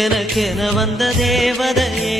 எனக்கென வந்த தேவதையே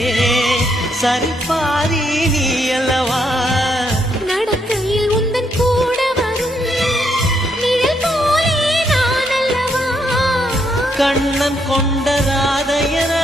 சரிபாரி நீ அல்லவா? நடக்கையில் உந்தன் கூட வரும் கண்ணன் கொண்ட ராதையர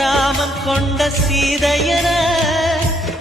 ராமன் கொண்ட சீதையர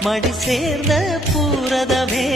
மடி சேர்ந்த பூரதமே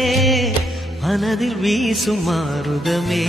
மனதில் வீசும் மாறுதமே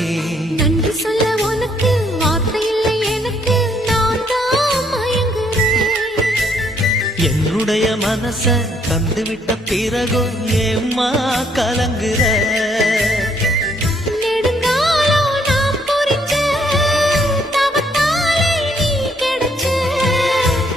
என்னுடைய மனச கண்டுவிட்ட பிறகோ ஏம்மா கலங்குற?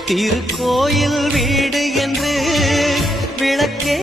திருக்கோயில் வீடு என்று விளக்கே